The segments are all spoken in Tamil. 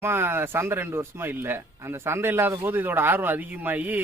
சும்மா சந்தை ரெண்டு வருஷமா இல்லை. அந்த சந்தை இல்லாத போது இதோட ஆர்வம் அதிகமாகி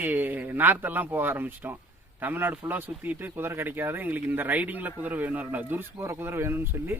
நார்த்தெல்லாம் போக ஆரம்பிச்சிட்டோம். தமிழ்நாடு ஃபுல்லாக சுற்றிட்டு குதிரை கிடைக்காது. எங்களுக்கு இந்த ரைடிங்கில் குதிரை வேணும். துருசு போகிற குதிரை வேணும்னு சொல்லி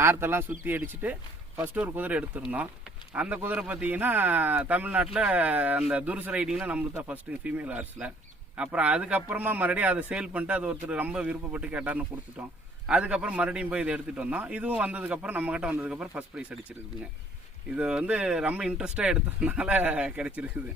நார்த்தெல்லாம் சுற்றி அடிச்சுட்டு ஃபஸ்ட்டு ஒரு குதிரை எடுத்திருந்தோம். அந்த குதிரை பார்த்தீங்கன்னா தமிழ்நாட்டில் அந்த துருசு ரைடிங்கில் நம்மளுக்கு தான் ஃபஸ்ட்டு ஃபீமேல் ஹார்ஸில் அப்புறம் அதுக்கப்புறமா மறுபடியும் அதை சேல் பண்ணிட்டு அது ஒருத்தர் ரொம்ப விருப்பப்பட்டு கேட்டார்னு கொடுத்துட்டோம். அதுக்கப்புறம் மறுபடியும் போய் இதை எடுத்துகிட்டு வந்தோம். இதுவும் வந்ததுக்கப்புறம் நம்மக்கிட்ட வந்ததுக்கப்புறம் ஃபஸ்ட் ப்ரைஸ் அடிச்சிருக்குதுங்க. இது வந்து ரொம்ப இன்ட்ரெஸ்டாக எடுத்ததுனால கிடைச்சிருக்குது.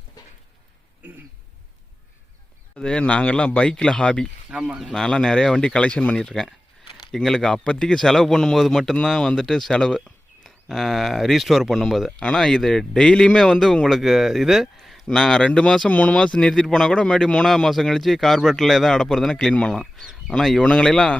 அது நாங்கள்லாம் பைக்கில் ஹாபி ஆமாங்க நான்லாம் நிறையா வண்டி கலெக்ஷன் பண்ணிகிட்ருக்கேன் எங்களுக்கு அப்போதைக்கு செலவு பண்ணும்போது மட்டும்தான் வந்துட்டு செலவு ரீஸ்டோர் பண்ணும்போது. ஆனால் இது டெய்லியுமே வந்து உங்களுக்கு இது நான் ரெண்டு மாதம் மூணு மாதம் நிறுத்திட்டு போனால் கூட மறுபடியும் மூணாவது மாதம் கழித்து கார்பரேட்டில் எதாவது அடப்புறதுன்னா க்ளீன் பண்ணலாம். ஆனால் இவனுங்களெல்லாம்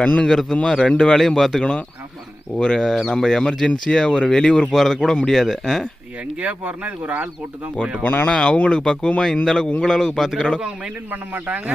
கண்ணுங்கிறதுமா ரெண்டு வேலையும் பார்த்துக்கணும். ஒரு நம்ம எமர்ஜென்சியாக ஒரு வெளியூர் போகிறது கூட முடியாது? எங்கேயோ போறேன்னா இதுக்கு ஒரு ஆள் போட்டு தான் போட்டு போனால் ஆனால் அவங்களுக்கு பக்குவமாக இந்த அளவுக்கு உங்கள அளவுக்கு பார்த்துக்கிற அளவுக்கு அவங்க மெயின்டைன் பண்ண மாட்டாங்க.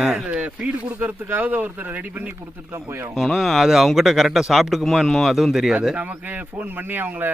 ஃபீட் கொடுக்கறதுக்காவது ஒருத்தர் ரெடி பண்ணி கொடுத்துட்டு தான் போய் ஆகணும் போனால் அது அவங்ககிட்ட கரெக்டாக சாப்பிட்டுக்குமா என்னமோ அதுவும் தெரியாது. நமக்கு ஃபோன் பண்ணி அவங்கள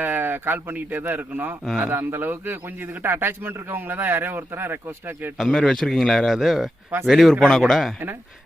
கால் பண்ணிக்கிட்டே தான் இருக்கணும். அது அந்த அளவுக்கு கொஞ்சம் இதுகிட்ட அட்டாச்மெண்ட் இருக்கவங்கள தான் யாரையோ ஒருத்தரா ரெக்வஸ்டா கேட்டு அந்த மாதிரி வச்சுருக்கீங்களா யாராவது? வெளியூர் போனால் கூட?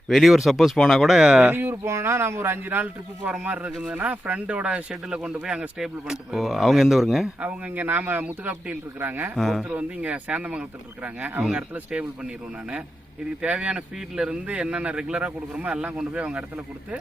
வெளியூர் சப்போஸ் போனால் கூட வெளியூர் போனா நம்ம ஒரு அஞ்சு நாள் ட்ரிப்பு போற மாதிரி இருக்குதுன்னா ஃப்ரெண்டோட ஷெட்ல கொண்டு போய் அங்க ஸ்டேபிள் பண்ணிட்டு போய் அவங்க எந்த ஊருங்க? அவங்க இங்க நாம முத்துக்காப்பட்டியில் இருக்கிறாங்க. ஒருத்தர் வந்து இங்க சேந்தமங்கலத்தில் இருக்கிறாங்க. அவங்க இடத்துல ஸ்டேபிள் பண்ணிடுவோம் நான். இதுக்கு தேவையான ஃபீட்ல இருந்து என்னென்ன ரெகுலரா கொடுக்குறோமோ எல்லாம் கொண்டு போய் அவங்க இடத்துல கொடுத்து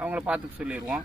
அவங்கள பார்த்துக்க சொல்லிடுவோம்.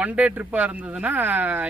ஒன் டே ட்ரிப்பா இருந்ததுன்னா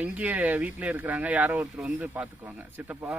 இங்கேயே வீட்டிலே இருக்கிறாங்க. யாரோ ஒருத்தர் வந்து பார்த்துக்குவாங்க. சித்தப்பா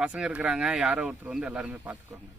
பசங்க இருக்கிறாங்க. யாரோ ஒருத்தர் வந்து எல்லாருமே பார்த்துக்குவாங்க.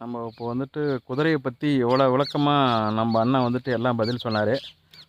நம்ம இப்போ வந்துட்டு குதிரையை பற்றி எவ்வளோ விளக்கமாக நம்ம அண்ணன் வந்துட்டு எல்லாம் பதில் சொன்னார்.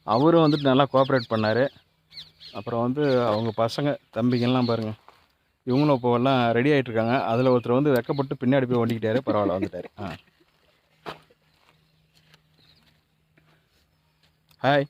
அவரும் வந்துட்டு நல்லா கோஆப்ரேட் பண்ணார். அப்புறம் வந்து அவங்க பசங்க தம்பிங்கெல்லாம் பாருங்கள் இவங்களும் இப்போ எல்லாம் ரெடி ஆகிட்டு இருக்காங்க. அதில் ஒருத்தர் வந்து வெக்கப்பட்டு பின்னாடி போய் ஓட்டிக்கிட்டாரு பரவாயில்ல வந்துட்டார். ஆ. ஹாய்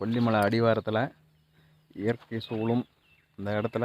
கொல்லிமலை அடிவாரத்தில் இயற்கை சூழும் இந்த இடத்துல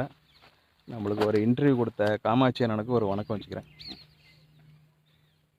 நம்மளுக்கு ஒரு இன்டர்வியூ கொடுத்த காமாட்சி அண்ணனுக்கு ஒரு வணக்கம் வச்சுக்கிறேன்.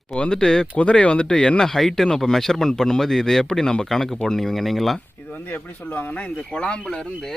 இப்போ வந்துட்டு குதிரையை வந்துட்டு என்ன ஹைட்டுன்னு இப்போ மெஷர்மெண்ட் பண்ணும்போது இது எப்படி நம்ம கணக்கு போடணுவீங்க நீங்களாம் இது வந்து எப்படி சொல்லுவாங்கன்னா இந்த கொலாம்புல இருந்து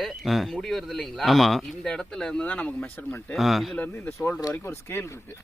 முடி வருது இல்லைங்களா? ஆமா. இந்த இடத்துல இருந்து தான் நமக்கு மெஷர்மெண்ட். இதுல இருந்து இந்த ஷோல்டர் வரைக்கும் ஒரு ஸ்கேல் இருக்கு.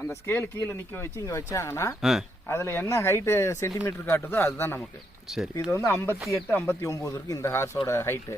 அந்த ஸ்கேல் கீழே நிக்க வச்சு இங்க வச்சாங்கன்னா அதுல என்ன ஹைட் சென்டிமீட்டர் காட்டுதோ அதுதான் நமக்கு. சரி. இது வந்து ஐம்பத்தி எட்டு ஐம்பத்தி ஒன்பது இருக்கு இந்த ஹார்ஸோட ஹைட்டு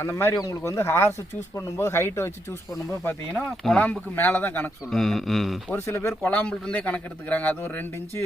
அந்த மாதிரி உங்களுக்கு வந்து ஹார்ஸ் சூஸ் பண்ணும்போது ஹைட்டை வச்சு சூஸ் பண்ணும்போது பாத்தீங்கன்னா கொலாம்புக்கு மேல தான் கணக்கு சொல்லுவாங்க. ஒரு சில பேர் கொலாம்புல இருந்தே கணக்கு எடுத்துக்கிறாங்க. அது ஒரு ரெண்டு இன்ச்சு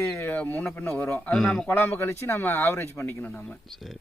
முன்ன பின்ன வரும். அது நம்ம கொலாம்பு கழிச்சு நம்ம ஆவரேஜ் பண்ணிக்கணும் நம்ம. சரி.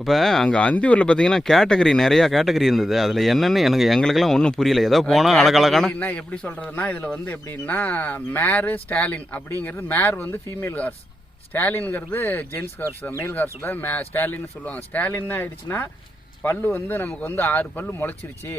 இப்போ அங்கே அந்தியூரில் பார்த்தீங்கன்னா கேட்டகரி நிறையா கேட்டகரி இருந்தது. அதில் என்னென்னு எனக்கு எங்களுக்கெல்லாம் ஒன்றும் புரியல. ஏதோ போனால் அழகழகான என்ன எப்படி சொல்றதுன்னா இதுல வந்து எப்படின்னா மேரு ஸ்டாலின் அப்படிங்கிறது மேர் வந்து ஃபீமேல் ஹார்ஸ் ஸ்டாலின்ங்கிறது ஜென்ஸ் ஹார்ஸ் மேல் ஹார்ஸ் தான் மே ஸ்டாலின்னு சொல்லுவாங்க. ஸ்டாலின் ஆயிடுச்சுன்னா பல்லு வந்து நமக்கு வந்து ஆறு பல்லு முளைச்சிருச்சு.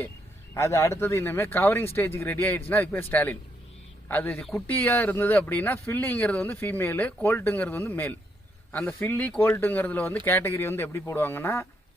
அது அடுத்தது இனிமேல் கவரிங் ஸ்டேஜுக்கு ரெடி ஆயிடுச்சுன்னா அதுக்கு பேர் ஸ்டாலின். அது குட்டியா இருந்தது அப்படின்னா ஃபில்லிங்கிறது வந்து ஃபீமேலு கோல்ட்டுங்கிறது வந்து மேல் அந்த ஃபில்லி கோல்ட்டுங்கிறதுல வந்து கேட்டகரி வந்து எப்படி போடுவாங்கன்னா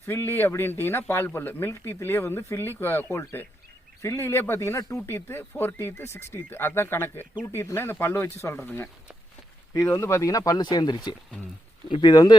ஃபில்லி அப்படின்ட்டிங்கன்னா பால் பல்லு. மில்க் டீத்துலேயே வந்து ஃபில்லி கோல்ட்டு ஃபில்லிலே பார்த்தீங்கன்னா two teeth four teeth six teeth அதுதான் கணக்கு. டூ டீத்துனா இந்த பல்லு வச்சு சொல்கிறதுங்க இது வந்து பார்த்தீங்கன்னா பல்லு சேர்ந்துருச்சு. இப்போ இது வந்து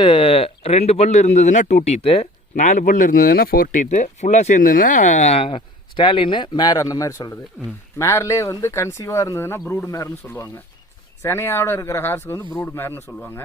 ரெண்டு பல்லு இருந்ததுன்னா டூ டீத்து நாலு பல்லு இருந்ததுன்னா ஃபோர் டீத்து ஃபுல்லாக சேர்ந்ததுன்னா ஸ்டாலின் மேர் அந்த மாதிரி சொல்கிறது மேர்லேயே வந்து கன்சீவாக இருந்ததுன்னா ப்ரூடு மேர்னு சொல்லுவாங்க. செனையோட இருக்கிற ஹார்ஸுக்கு வந்து ப்ரூடு மேர்னு சொல்லுவாங்க.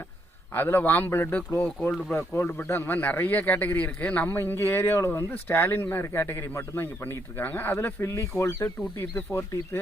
அதில் வாம் பிளட்டு க்ளோ கோல்டு கோல்டு பிளட்டு அந்த மாதிரி நிறைய கேட்டகரி இருக்குது நம்ம இங்கே ஏரியாவில் வந்து ஸ்டாலின் மேர் கேட்டகரி மட்டும்தான் இங்கே பண்ணிக்கிட்டு இருக்காங்க. அதில் filly colt two teeth four teeth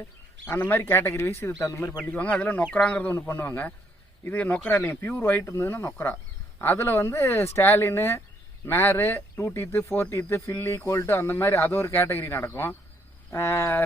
அந்த மாதிரி கேட்டகரி வைஸ் இதுக்கு தகுந்த மாதிரி பண்ணிக்குவாங்க. அதில் நொக்கராங்கிறது ஒன்று பண்ணுவாங்க. இது நொக்கரா இல்லைங்க பியூர் ஒயிட் இருந்ததுன்னா நொக்கரா. அதில் வந்து stallion mare two teeth four teeth filly colt அந்த மாதிரி அது ஒரு கேட்டகரி நடக்கும்.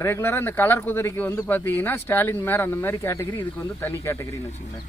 ரெகுலராக இந்த கலர் குதிரைக்கு வந்து பார்த்தீங்கன்னா ஸ்டாலின் மேர் அந்த மாதிரி கேட்டகரி இதுக்கு வந்து தனி கேட்டகரின்னு வச்சுங்களேன்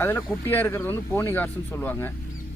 அதில் குட்டியாக இருக்கிறது வந்து போனி கார்ஸ்னு சொல்லுவாங்க.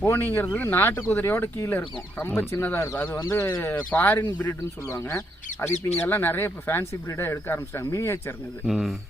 போனிங்கிறது நாட்டு குதிரையோட கீழே இருக்கும். ரொம்ப சின்னதாக இருக்கும். அது வந்து ஃபாரின் பிரீடுன்னு சொல்லுவாங்க. அது இப்போ இங்க எல்லாம் நிறைய இப்போ ஃபேன்சி பிரீடாக எடுக்க ஆரம்பிச்சிட்டாங்க. மினியேச்சருங்க இது.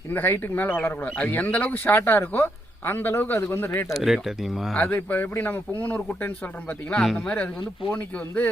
இந்த ஹைட்டுக்கு மேலே வளரக்கூடாது. அது எந்த அளவுக்கு ஷார்ட்டாக இருக்கோ அந்த அளவுக்கு அதுக்கு வந்து ரேட் அதிகம். ரேட் அதிகமாக அது இப்போ எப்படி நம்ம புங்குனூர் குட்டைன்னு சொல்றோம் பாத்தீங்களா அந்த மாதிரி அதுக்கு வந்து போனிக்கு வந்து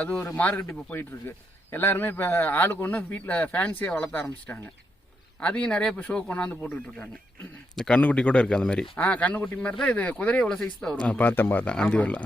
அது ஒரு மார்க்கெட் இப்போ போயிட்டு இருக்கு. எல்லாருமே இப்போ ஆளுக்கு ஒன்று வீட்டில் ஃபேன்சியாக வளர்த்த ஆரம்பிச்சிட்டாங்க. அதையும் நிறைய இப்போ ஷோ கொண்டாந்து போட்டுக்கிட்டு இருக்காங்க இந்த கண்ணுக்குட்டி கூட இருக்குது அந்த மாதிரி ஆ கண்ணுக்குட்டி மாதிரி தான் இது குதிரை எவ்வளோ சைஸ் தான் வரும். பார்த்தேன் பார்த்தேன். அந்தியூரில்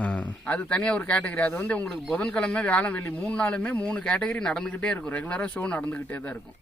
அது தனியாக ஒரு கேட்டகரி அது வந்து உங்களுக்கு புதன்கிழமை வியாழன் வெள்ளி மூணு நாளுமே மூணு கேட்டகரி நடந்துக்கிட்டே இருக்கும். ரெகுலராக ஷோ நடந்துக்கிட்டே தான் இருக்கும்.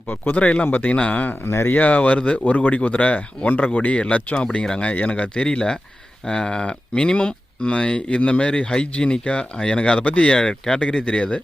இப்போ குதிரையெல்லாம் பார்த்தீங்கன்னா நிறையா வருது. ஒரு கோடி குதிரை ஒன்றரை கோடி லட்சம் அப்படிங்கிறாங்க. எனக்கு அது தெரியல. மினிமம் இந்தமாரி ஹைஜீனிக்காக எனக்கு அதை பற்றி கேட்டகரி தெரியாது.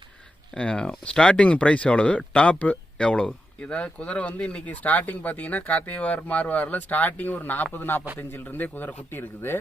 ஸ்டார்டிங் ப்ரைஸ் எவ்வளவு? டாப்பு எவ்வளவு? இதாவது குதிரை வந்து இன்னைக்கு ஸ்டார்டிங் பார்த்தீங்கன்னா காத்தேவார் மார்வாரில் ஸ்டார்டிங் ஒரு நாற்பது நாற்பத்தஞ்சில இருந்தே குதிரை குட்டி இருக்குது.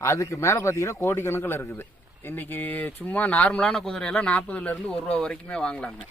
அதுக்கு மேலே பார்த்தீங்கன்னா கோடிக்கணக்கில் இருக்குது. இன்னைக்கு சும்மா நார்மலான குதிரையெல்லாம் நாற்பதுலேருந்து ஒரு ரூபா வரைக்குமே வாங்கலாங்க.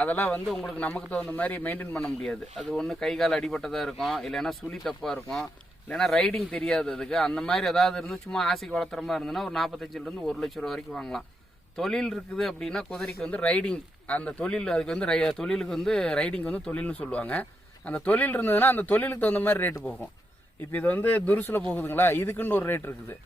அதெல்லாம் வந்து உங்களுக்கு நமக்கு தகுந்த மாதிரி மெயின்டைன் பண்ண முடியாது. அது ஒன்று கை கால் அடிபட்டதாக இருக்கும் இல்லைன்னா சுழி தப்பாக இருக்கும் இல்லைன்னா ரைடிங் தெரியாது அதுக்கு. அந்த மாதிரி ஏதாவது இருந்து சும்மா ஆசைக்கு வளர்த்துற மாதிரி இருந்ததுன்னா ஒரு நாற்பத்தஞ்சிலேருந்து ஒரு லட்ச ரூபா வரைக்கும் வாங்கலாம். தொழில் இருக்குது அப்படின்னா குதிரைக்கு வந்து ரைடிங். அந்த தொழில் அதுக்கு வந்து ரை- தொழிலுக்கு வந்து ரைடிங் வந்து தொழில்னு சொல்லுவாங்க. அந்த தொழில் இருந்ததுன்னா அந்த தொழிலுக்கு தகுந்த மாதிரி ரேட்டு போகும். இப்போ இது வந்து துருசில் போகுதுங்களா? இதுக்குன்னு ஒரு ரேட் இருக்குது.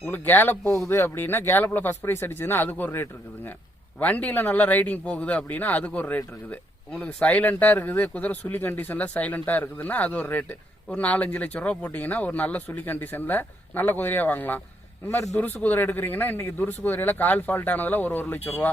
உங்களுக்கு கேலப் போகுது அப்படின்னா கேலப்பில் ஃபஸ்ட் ப்ரைஸ் அடிச்சதுன்னா அதுக்கு ஒரு ரேட் இருக்குதுங்க. வண்டியில் நல்லா ரைடிங் போகுது அப்படின்னா அதுக்கு ஒரு ரேட் இருக்குது. உங்களுக்கு சைலண்ட்டாக இருக்குது குதிரை சுழி கண்டிஷனில் சைலண்ட்டாக இருக்குதுன்னா அது ஒரு ரேட்டு ஒரு நாலஞ்சு லட்ச ரூபா போட்டிங்கன்னா ஒரு நல்ல சுழி கண்டிஷனில் நல்ல குதிரையாக வாங்கலாம். இந்த மாதிரி துருசு குதிரை எடுக்கிறீங்கன்னா இன்றைக்கி துருசு குதிரையில் கால் ஃபால்ட் ஆனதில் ஒரு ஒரு லட்ச ரூபா.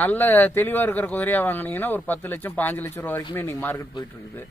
நல்ல தெளிவாக இருக்கிற குதிரையாக வாங்கினீங்கன்னா ஒரு பத்து லட்சம் பாஞ்சு லட்ச ரூபா வரைக்குமே இன்றைக்கி மார்க்கெட் போயிட்டுருக்குது.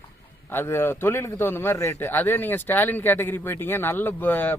அது தொழிலுக்கு தகுந்த மாதிரி ரேட்டு அதே நீங்கள் ஸ்டாலின் கேட்டகரி போயிட்டீங்க நல்ல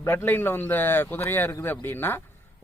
பிளட் லைனில் வந்த குதிரையாக இருக்குது அப்படின்னா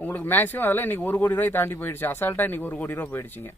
உங்களுக்கு மேக்ஸிமம் அதெல்லாம் இன்றைக்கி ஒரு கோடி ரூபாய் தாண்டி போயிடுச்சு. அசால்ட்டாக இன்றைக்கி ஒரு கோடி ரூபா போயிடுச்சுங்க.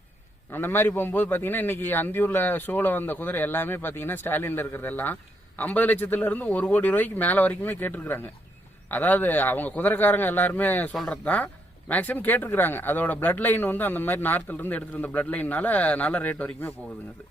அந்த மாதிரி போகும்போது பார்த்தீங்கன்னா இன்றைக்கி அந்தியூரில் ஷோவில் வந்த குதிரை எல்லாமே பார்த்தீங்கன்னா ஸ்டாலினில் இருக்கிறதெல்லாம் ஐம்பது லட்சத்துலேருந்து ஒரு கோடி ரூபாய்க்கு மேலே வரைக்குமே கேட்டிருக்கிறாங்க. அதாவது அவங்க குதிரைக்காரங்க எல்லாருமே சொல்கிறது தான் மேக்ஸிமம் கேட்டிருக்கிறாங்க. அதோட பிளட் லைன் வந்து அந்த மாதிரி நார்த்தில் இருந்து எடுத்துகிட்டு வந்த பிளட் லைன்னால நல்ல ரேட் வரைக்குமே போகுதுங்க அது.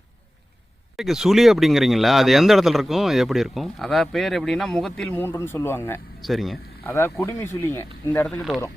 சுழி அப்படிங்கிறீங்களா? அது எந்த இடத்துல இருக்கும்? எப்படி இருக்கும்? அதாவது பேர் எப்படின்னா முகத்தில் மூன்றுன்னு சொல்லுவாங்க. சரிங்க. அதாவது குடுமி சுழிங்க இந்த இடத்துக்கிட்ட வரும்.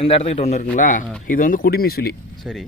இந்த இடத்துக்கிட்ட ஒன்று இருக்குங்களா? இது வந்து குடுமி சுழி சரி.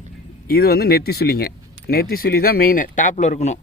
இது வந்து நெத்தி சுழிங்க நெத்தி சுழி தான் மெயின் டாப்பில் இருக்கணும்.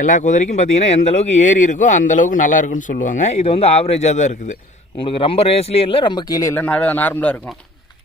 எல்லா குதிரைக்கும் பார்த்தீங்கன்னா எந்த அளவுக்கு ஏறி இருக்கோ அந்த அளவுக்கு நல்லா இருக்குன்னு சொல்லுவாங்க. இது வந்து ஆவரேஜாக தான் இருக்குது. உங்களுக்கு ரொம்ப ரேஸ்லேயே இல்லை ரொம்ப கீழே இல்லை நார்மலாக இருக்கும்.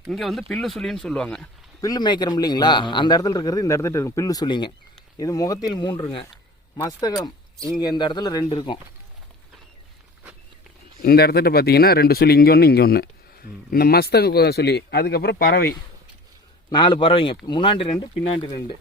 இங்கே வந்து பில்லு சுழின்னு சொல்லுவாங்க. பில்லு மேய்க்கிறோம் இல்லைங்களா? அந்த இடத்துல இருக்கிறது இந்த இடத்துல இருக்கும். பில்லு சுழிங்க. இது முகத்தில் மூன்றுங்க. மஸ்தகம் இங்கே இந்த இடத்துல ரெண்டு இருக்கும். இந்த இடத்துல பார்த்தீங்கன்னா ரெண்டு சுழி இங்கே ஒன்று இங்கே ஒன்று இந்த மஸ்தக சுழி அதுக்கப்புறம் பறவை. நாலு பறவைங்க. முன்னாடி ரெண்டு பின்னாடி ரெண்டு.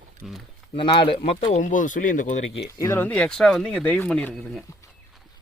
இந்த நாலு மொத்தம் ஒம்பது சுழி இந்த குதிரைக்கு. இதில் வந்து எக்ஸ்ட்ரா வந்து இங்கே தெய்வமணி இருக்குதுங்க.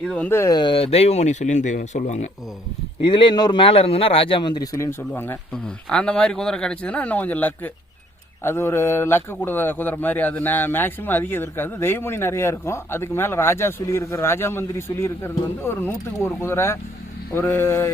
இது வந்து தெய்வமணி தெய்வம் சொல்லுவாங்க. ஓ. இதுலேயே இன்னொரு மேலே இருந்ததுன்னா ராஜா மந்திரி சுழின்னு சொல்லுவாங்க. அந்த மாதிரி குதிரை கிடச்சிதுன்னா இன்னும் கொஞ்சம் லக்கு. அது ஒரு லக்கு குதிரை குதிரை மாதிரி அது மேக்ஸிமம் அதிகம் இருக்காது. தெய்வமணி நிறையா இருக்கும். அதுக்கு மேலே ராஜா சுழி இருக்கிற ராஜா மந்திரி சுழி இருக்கிறது வந்து ஒரு நூற்றுக்கு ஒரு குதிரை ஒரு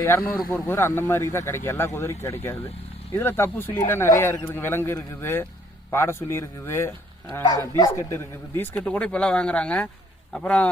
இரநூறுக்கு ஒரு குதிரை அந்த மாதிரி தான் கிடைக்கும். எல்லா குதிரைக்கும் கிடைக்காது. இதில் தப்பு சுழிலாம் நிறையா இருக்குதுங்க. விலங்கு இருக்குது பாட சுழி இருக்குது தீஸ்கட்டு இருக்குது. தீஸ்கட்டு கூட இப்போல்லாம் வாங்குறாங்க. அப்புறம்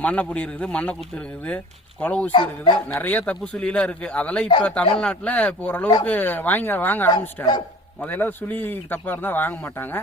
மண்ணைப்பொடி இருக்குது மண்ணை குத்து இருக்குது கொலை ஊசி இருக்குது நிறைய தப்பு சுழிலாம் இருக்குது அதெல்லாம் இப்போ தமிழ்நாட்டில் இப்போ ஓரளவுக்கு வாங்க வாங்க ஆரம்பிச்சிட்டாங்க. முதல்ல சுழி தப்பாக இருந்தால் வாங்க மாட்டாங்க.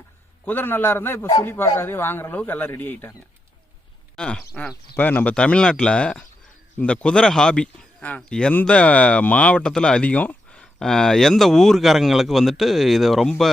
குதிரை நல்லா இருந்தால் இப்போ சுழி பார்க்காதே வாங்குற அளவுக்கு எல்லாம் ரெடி ஆகிட்டாங்க ஆ ஆ. இப்போ நம்ம தமிழ்நாட்டில் இந்த குதிரை ஹாபி எந்த மாவட்டத்தில் அதிகம்? எந்த ஊருக்காரங்களுக்கு வந்துட்டு இது ரொம்ப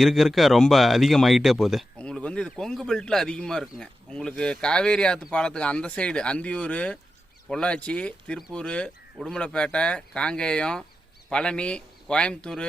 இருக்க இருக்க ரொம்ப அதிகமாகிட்டே போகுது? உங்களுக்கு வந்து இது கொங்கு பெல்ட்டில் அதிகமாக இருக்குங்க. உங்களுக்கு காவேரி ஆற்று பாலத்துக்கு அந்த சைடு அந்தியூர் பொள்ளாச்சி திருப்பூர் உடுமலைப்பேட்டை காங்கேயம் பழனி கோயம்புத்தூர்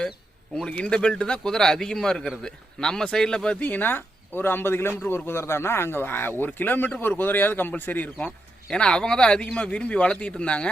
உங்களுக்கு இந்த பெல்ட்டு தான் குதிரை அதிகமாக இருக்கிறது. நம்ம சைடில் பார்த்தீங்கன்னா ஒரு ஐம்பது கிலோமீட்டருக்கு ஒரு குதிரை தானா? அங்கே ஒரு கிலோமீட்டருக்கு ஒரு குதிரையாவது கம்பல்சரி இருக்கும். ஏன்னா அவங்க தான் அதிகமாக விரும்பி வளர்த்திக்கிட்டு இருந்தாங்க.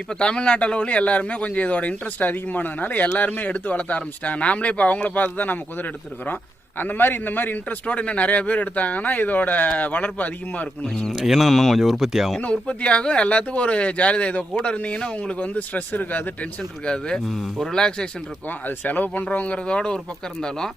இப்போ தமிழ்நாட்டு அளவுல எல்லாருமே கொஞ்சம் இதோட இன்ட்ரெஸ்ட் அதிகமானதுனால எல்லாருமே எடுத்து வளர்த்த ஆரம்பிச்சிட்டாங்க. நாமளே இப்போ அவங்கள பார்த்து தான் நம்ம குதிரை எடுத்துருக்குறோம். அந்த மாதிரி இந்த மாதிரி இன்ட்ரெஸ்ட்டோட இன்னும் நிறைய பேர் எடுத்தாங்கன்னா இதோட வளர்ப்பு அதிகமாக இருக்குன்னு. ஏன்னா கொஞ்சம் உற்பத்தி ஆகும். இன்னும் உற்பத்தியாகும் எல்லாத்துக்கும் ஒரு ஜாலிதான் இதோ கூட இருந்தீங்கன்னா உங்களுக்கு வந்து ஸ்ட்ரெஸ் இருக்காது டென்ஷன் இருக்காது. ஒரு ரிலாக்ஸேஷன் இருக்கும். அது செலவு பண்ணுறோங்கிறதோட ஒரு பக்கம் இருந்தாலும்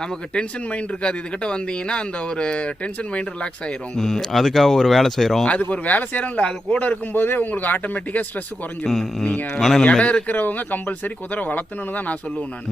நமக்கு டென்ஷன் மைண்ட் இருக்காது. இதுகிட்ட வந்தீங்கன்னா அந்த ஒரு டென்ஷன் மைண்ட் ரிலாக்ஸ் ஆயிரும் அதுக்காக ஒரு வேலை செய்கிறோம் அதுக்கு ஒரு வேலை செய்யறோம் இல்ல அது கூட இருக்கும்போதே உங்களுக்கு ஆட்டோமேட்டிக்கா ஸ்ட்ரெஸ் குறைஞ்சிரும். நீங்க. இடம் இருக்கிறவங்க கம்பல்சரி குதிரை வளர்த்தணும்னு தான் நான் சொல்லுவேன் நான்.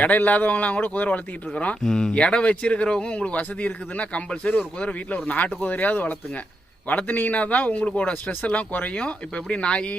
இடம் இல்லாதவங்களாம் கூட குதிரை வளர்த்திட்டு இருக்கிறோம். இடம் வச்சிருக்கிறவங்க உங்களுக்கு வசதி இருக்குதுன்னா கம்பல்சரி ஒரு குதிரை வீட்டில் ஒரு நாட்டு குதிரையாவது வளர்த்துங்க. வளர்த்துனீங்கன்னா தான் உங்களுக்கோட ஸ்ட்ரெஸ் எல்லாம் குறையும். இப்போ எப்படி நாய்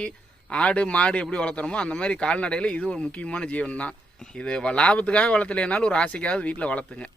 ஆடு மாடு எப்படி வளர்த்துறோமோ அந்த மாதிரி கால்நடையில் இது ஒரு முக்கியமான ஜீவன் தான் இது லாபத்துக்காக வளர்த்தலைனாலும் ஒரு ஆசைக்காவது வீட்டில் வளர்த்துங்க.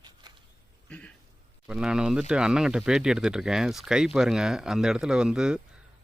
இப்போ நான் வந்துட்டு அண்ணங்கிட்ட பேட்டி எடுத்துகிட்டு இருக்கேன் ஸ்கை பாருங்கள் அந்த இடத்துல வந்து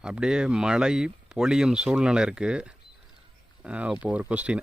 அப்படியே மழை பொழியும் சூழ்நிலை இருக்குது இப்போ ஒரு கொஸ்டின்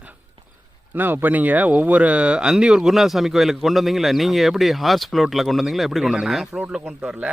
அண்ணா இப்போ நீங்கள் ஒவ்வொரு அந்தியூர் குருநாதசாமி கோயிலுக்கு கொண்டு வந்தீங்களா? நீங்கள் எப்படி ஹார்ஸ் ஃப்ளோட்டில் கொண்டு வந்தீங்களா? எப்படி கொண்டு வந்தீங்க? ஃப்ளோட்டில் கொண்டு வரல.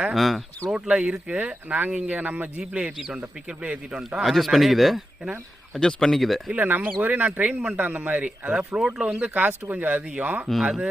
ஃப்ளோட்டில் இருக்கு. நாங்கள் இங்கே நம்ம ஜீப்லேயே ஏற்றிட்டு வந்துட்டோம். பிக்கப்லேயே ஏற்றிட்டு வந்துட்டோம். அட்ஜஸ்ட் பண்ணிக்குது. என்ன? அட்ஜஸ்ட் பண்ணிக்குது. இல்லை நம்ம குதிரை நான் ட்ரெயின் பண்ணிட்டேன் அந்த மாதிரி. அதாவது ஃப்ளோட்டில் வந்து காஸ்ட் கொஞ்சம் அதிகம். அது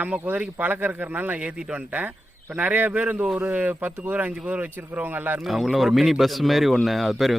நம்ம குதிரைக்கு பழக்கம் இருக்கிறனால நான் ஏற்றிட்டு வந்துட்டேன். இப்போ நிறைய பேர் இந்த ஒரு பத்து குதிரை அஞ்சு குதிரை வச்சிருக்கிறவங்க எல்லாருமே அவங்கள ஒரு மினி பஸ் மாரி ஒன்று அது பேர்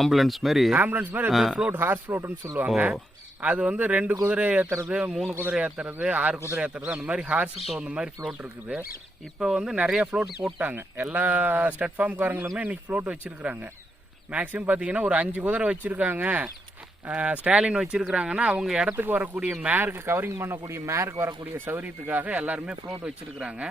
ஆம்புலன்ஸ் மாரி. ஆம்புலன்ஸ் மாதிரி ஃப்ளோட் ஹார்ஸ் ஃப்ளோட்னு சொல்லுவாங்க. அது வந்து ரெண்டு குதிரை ஏற்றுறது மூணு குதிரை ஏற்றுறது ஆறு குதிரை ஏற்றுறது அந்த மாதிரி ஹார்ஸுக்கு தகுந்த மாதிரி ஃப்ளோட் இருக்குது. இப்போ வந்து நிறைய ஃப்ளோட் போட்டாங்க. எல்லா ஸ்டட் ஃபார்ம்காரங்களுமே இன்னைக்கு ஃப்ளோட் வச்சுருக்குறாங்க. மேக்ஸிமம் பார்த்தீங்கன்னா ஒரு அஞ்சு குதிரை வச்சுருக்காங்க. ஸ்டாலின் வச்சுருக்குறாங்கன்னா அவங்க இடத்துக்கு வரக்கூடிய மேருக்கு கவரிங் பண்ணக்கூடிய மேருக்கு வரக்கூடிய சௌரியத்துக்காக எல்லாருமே ஃப்ளோட் வச்சுருக்குறாங்க.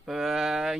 இப்போ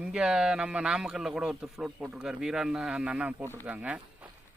இங்கே நம்ம நாமக்கல்லில் கூட ஒருத்தர் ஃப்ளோட் போட்டிருக்காரு. வீரான்னு அந்த அண்ணன் போட்டிருக்காங்க.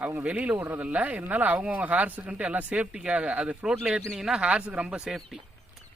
அவங்க வெளியில் விடுறதில்ல இருந்தாலும் அவங்கவுங்க ஹார்ஸுக்குன்ட்டு எல்லாம் சேஃப்டிக்காக அது ஃப்ளோட்டில் ஏற்றுனீங்கன்னா ஹார்ஸுக்கு ரொம்ப சேஃப்டி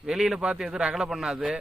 வெளியில் பார்த்து எதுவும் ரகலை பண்ணாது.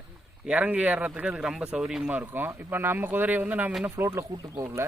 இறங்கி ஏறுறதுக்கு அதுக்கு ரொம்ப சௌரியமாக இருக்கும். இப்போ நம்ம குதிரையை வந்து நம்ம இன்னும் ஃப்ளோட்டில் கூட்டு போகல.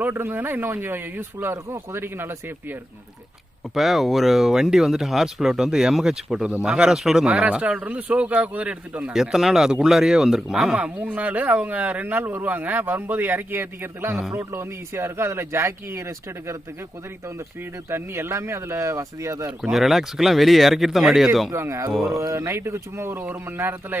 ஃப்ளோட் இருந்ததுன்னா இன்னும் கொஞ்சம் யூஸ்ஃபுல்லாக இருக்கும். குதிரைக்கு நல்லா சேஃப்டியாக இருக்கும் அதுக்கு. இப்போ ஒரு வண்டி வந்துட்டு ஹார்ஸ் ஃப்ளோட் வந்து எம்ஹெச் போட்டுருது மகாராஷ்டிராவில்? மகாராஷ்டிராவில இருந்து ஷோவுக்காக குதிரை எடுத்துட்டு வந்தாங்க. எத்தனை நாள் அதுக்குள்ளாரையே வந்திருக்குமா? ஆமா மூணு நாள். அவங்க ரெண்டு நாள் வருவாங்க. வரும்போது இறக்கி ஏத்திக்கிறதுக்குலாம் அந்த ஃப்ளோட்ல வந்து ஈஸியா இருக்கும். அதுல ஜாக்கி ரெஸ்ட் எடுக்கிறதுக்கு குதிரைக்கு தகுந்த ஃபீடு தண்ணி எல்லாமே அதுல வசதியா தான் இருக்கும். கொஞ்சம் ரிலாக்ஸுக்கெல்லாம் வெளியே இறக்கிட்டு தான் மறுபடியும் ஏற்றுவாங்க. அது ஒரு நைட்டுக்கு சும்மா ஒரு ஒரு மணி நேரத்துல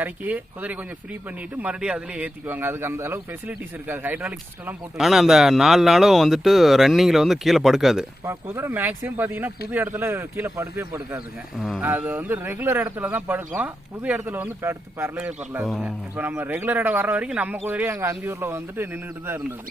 இறக்கி குதிரை கொஞ்சம் ஃப்ரீ பண்ணிட்டு மறுபடியும் அதுலயே ஏத்திக்குவாங்க. அதுக்கு அந்த அளவுக்கு ஃபெசிலிட்டிஸ் இருக்காது. ஹைட்ராலிக் சிஸ்டம் எல்லாம் போட்டு ஆனால் அந்த நாலு நாளும் வந்துட்டு ரன்னிங்கில் வந்து கீழே படுக்காது. குதிரை மேக்ஸிமம் பாத்தீங்கன்னா புது இடத்துல கீழே படுக்கவே படுக்காதுங்க. அது வந்து ரெகுலர் இடத்துல தான் படுக்கும். புது இடத்துல வந்து படுத்து பரலவே பரலாதுங்க. இப்போ நம்ம ரெகுலர் இடம் வர வரைக்கும் நம்ம குதிரையே அங்க அந்தியூர்ல வந்துட்டு நின்றுட்டு தான் இருந்தது.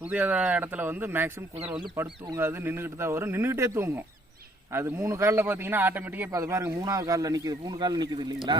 புது இடத்துல வந்து மேக்ஸிமம் குதிரை வந்து படுத்து தூங்காது நின்றுக்கிட்டு தான் வரும். நின்றுக்கிட்டே தூங்கும். அது மூணு காலில் பார்த்தீங்கன்னா ஆட்டோமேட்டிக்காக இப்போ அது பாருங்க மூணாவது காலில் நிற்கிது மூணு காலில் நிற்கிது இல்லைங்களா?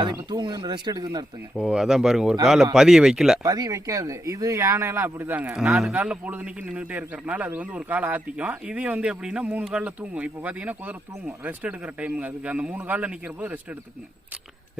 அது இப்போ தூங்கு ரெஸ்ட் எடுக்குதுன்னு அர்த்தங்க. ஓ அதான் பாருங்க ஒரு காலை பதிய வைக்கல. பதிய வைக்காது. இது யானையெல்லாம் அப்படிதாங்க. நாலு காலில் பொழுதுனிக்கு நின்றுட்டே இருக்கிறனால அது வந்து ஒரு காலை ஆத்திக்கும். இதையும் வந்து எப்படின்னா மூணு காலில் தூங்கும். இப்போ பார்த்தீங்கன்னா குதிரை தூங்கும். ரெஸ்ட் எடுக்கிற டைமுங்க அதுக்கு. அந்த மூணு காலில் நிற்கிற போது ரெஸ்ட் எடுத்துக்குங்க.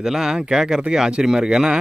இதெல்லாம் கேட்கறதுக்கே ஆச்சரியமா இருக்கு. ஏன்னா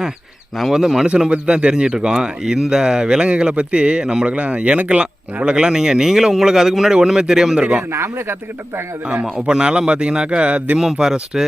நாம் வந்து மனுஷனை பற்றி தான் தெரிஞ்சிட்டு இருக்கோம். இந்த விலங்குகளை பற்றி நம்மளுக்கெல்லாம் எனக்கெல்லாம் உங்களுக்கெல்லாம் நீங்கள் நீங்களும் உங்களுக்கு அதுக்கு முன்னாடி ஒன்றுமே தெரியாமல் இருந்திருக்கோம். நாமளே கற்றுக்கிட்டதாங்க ஆமாம் இப்போ நான்லாம் பார்த்தீங்கன்னாக்கா திம்மம் ஃபாரஸ்ட்டு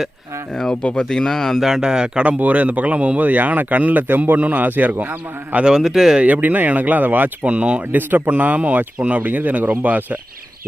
இப்போ பார்த்தீங்கன்னா அந்தாண்ட கடம்பூர் இந்த பக்கம்லாம் போகும்போது யானை கண்ணில் தெம்படணும்னு ஆசையாக இருக்கும். அதை வந்துட்டு எப்படின்னா எனக்கெல்லாம் அதை வாட்ச் பண்ணணும். டிஸ்டர்ப் பண்ணாமல் வாட்ச் பண்ணணும் அப்படிங்கிறது எனக்கு ரொம்ப ஆசை.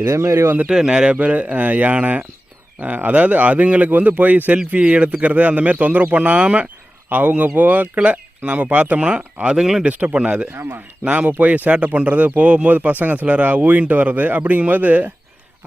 இதேமாரி வந்துட்டு நிறைய பேர் யானை அதாவது அதுங்களுக்கு வந்து போய் செல்ஃபி எடுத்துக்கிறது அந்த மாதிரி தொந்தரவு பண்ணாமல் அவங்க போக்கில் நம்ம பார்த்தோம்னா அதுங்களும் டிஸ்டர்ப் பண்ணாது. நாம் போய் சேட்டை பண்ணுறது போகும்போது பசங்க சிலர் ஊயின்ட்டு வர்றது அப்படிங்கும்போது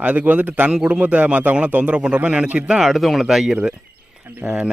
அதுக்கு வந்துட்டு தன் குடும்பத்தை மற்றவங்களாம் தொந்தரவு பண்ணுற மாதிரி நினச்சிட்டு தான் அடுத்தவங்களை தாக்கிடுது.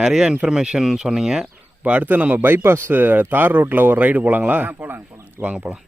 நிறைய இன்ஃபர்மேஷன் சொன்னீங்க. இப்போ அடுத்து நம்ம பைபாஸ் தார் ரோட்டில் ஒரு ரைடு போகலாங்களா வாங்க போகலாம்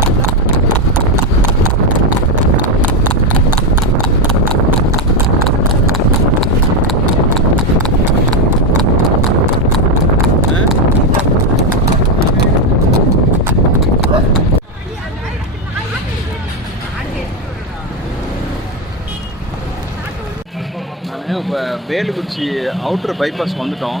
திருச்சி அவுட்ரு பைபாஸ் வந்துட்டோம்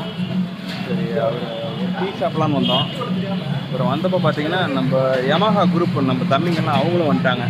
சரி அவர் டீ ஷாப்லாம் வந்தோம் அப்புறம் வந்தப்போ பார்த்தீங்கன்னா நம்ம யமஹா குரூப் நம்ம தம்பிங்கெல்லாம் அவங்களும் வந்துட்டாங்க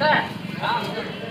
Yeah.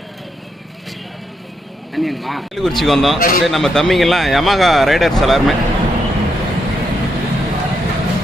கள்ளிக்குறிச்சிக்கு வந்தோம். சரி நம்ம தம்பிங்கெல்லாம் யமஹா ரைடர்ஸ் எல்லாருமே.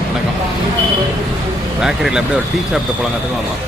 வணக்கம். பேக்கரியில் அப்படியே ஒரு டீ சாப்பிட்டு போலாங்கிறதுக்கு வந்தோம்.